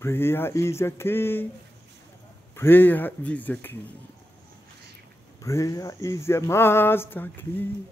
Prayer is the key. Prayer is the key. Prayer is the master key.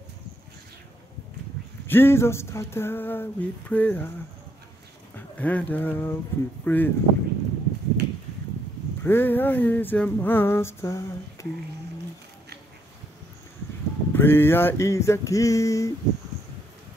Jesus started with prayer and up with prayer. Prayer is the master key. Prayer is the key.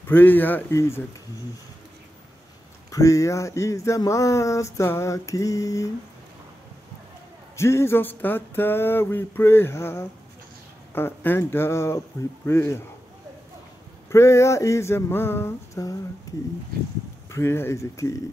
Prayer is the key. Prayer is the master key. Jesus started with prayer and end up with prayer. Prayer is the master key. Prayer is the key.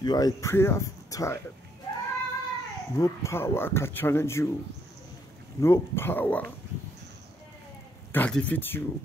You are a prayer type, no power can challenge you. No power can defeat you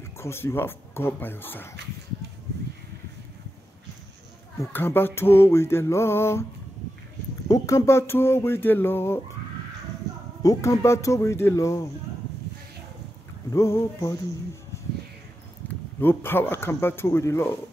because you have God by your side. Who can battle with the Lord? Who can battle with the Lord? Who can battle with the Lord? Nobody. No power can battle with the Lord.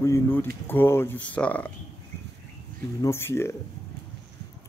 When you know the God you serve, you will fear.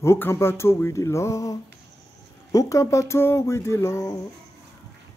Who can battle with the Lord? Who can battle with the Lord?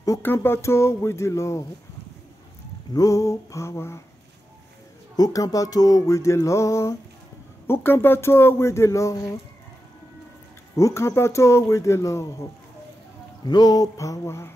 Who can battle with the Lord? No power. Who can battle with the Lord? Who can battle with the Lord? Who can battle with the Lord? No power.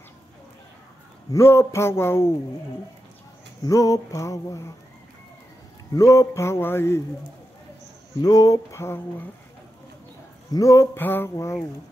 No power. Oh. No power. No power. eh. No power. No power. oh.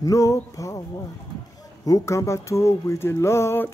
No power. Who can battle with the Lord?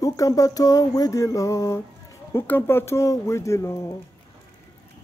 Who can battle with the Lord? Who can battle with the Lord?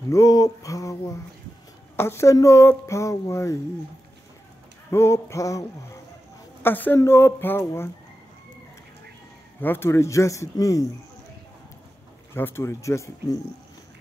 No power. I say no power. No power. I say no power. You have to rejoice with me. You have to rejoice with me.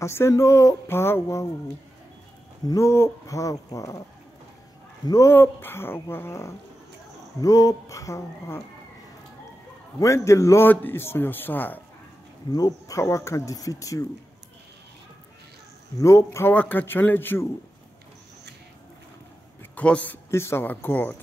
I say no power. No power. No power. No power. When the Lord is on your side, no power can defeat you. No power can challenge you. Because it's our God.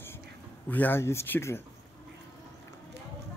We are His children.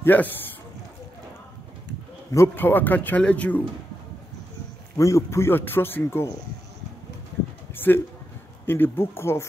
Yes. No power can challenge you when you put your trust in God. Said in the book of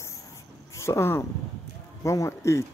Psalm 118,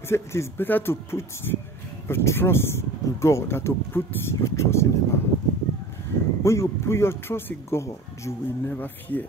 he said it is better to put your trust in God than to put your trust in a man. When you put your trust in God, you will never fear.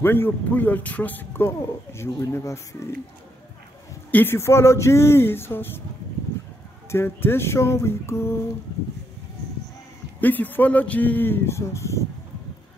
When you put your trust in God, you will never fear. If you follow Jesus, temptation will go. If you follow Jesus,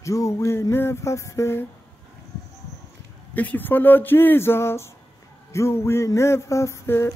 you will never fail. If you follow Jesus, you will never fail.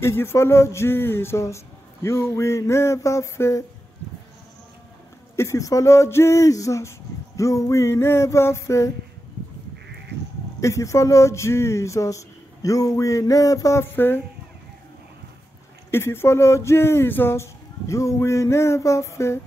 If you follow Jesus, you will never fail. If you follow Jesus, you will never fail. If you follow Jesus, you will never fail. If you follow Jesus, you will never fail.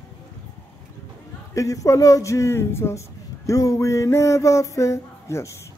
If you follow Jesus, you will never fail. Yes.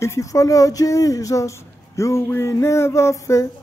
If you follow Jesus, you will never fail.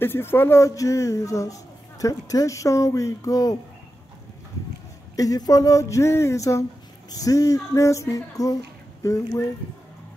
If you follow Jesus, temptation will go. If you follow Jesus, sickness will go away.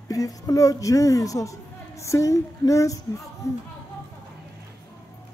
If you follow Jesus, sickness will flee.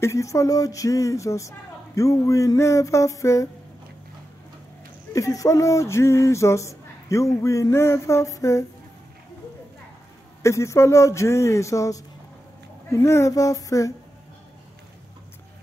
If you follow Jesus, you will never fail. If you follow Jesus, you will never fail. If you follow Jesus, you never fail.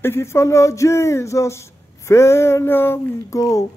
If you follow Jesus, failure will go.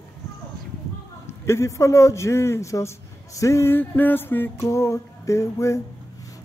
If you follow Jesus, sickness will go away.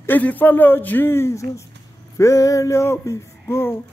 If you follow Jesus, failure will go.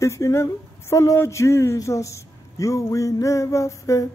If you never follow Jesus, you will never fail.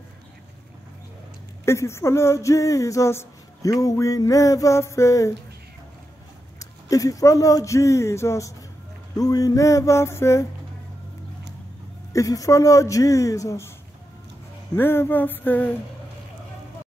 If you follow Jesus, you will never fail. If you follow Jesus, you will never fail. If you follow Jesus, never fail.